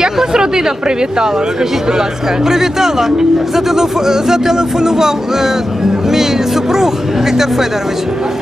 Як вас родина привітала? Скажіть, будь ласка. Привітала, зателеф- зателефонував е, мій супруг Віктор Федорович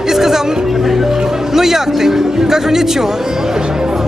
і сказав: ну як ти? Кажу, нічого.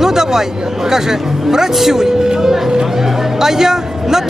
Ну давай, каже, працюй. А я на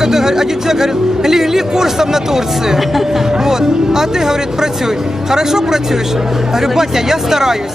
это говорит, один человек говорит, легли курсом на Турцию. Вот. А ты, говорит, працюй. Хорошо працюешь? Говорю, батя, я стараюсь.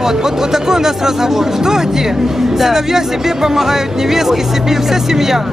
Вот, вот, вот такой у нас разговор. Что где? Сыновья себе помогают, невестки себе, вся семья.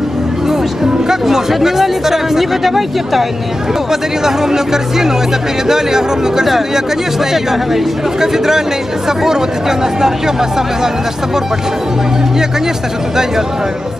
Ну, как можем, Людмила Александровна, не выдавайте тайны. Подарил огромную корзину, это передали огромную корзину. Я, конечно, вот ее в кафедральный собор, вот где у нас на Артема, самый главный наш собор большой. Я, конечно же, туда ее отправила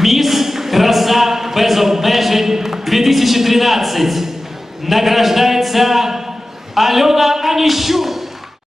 Міс Краса без обмежень 2013 награждається Альона Аніщук.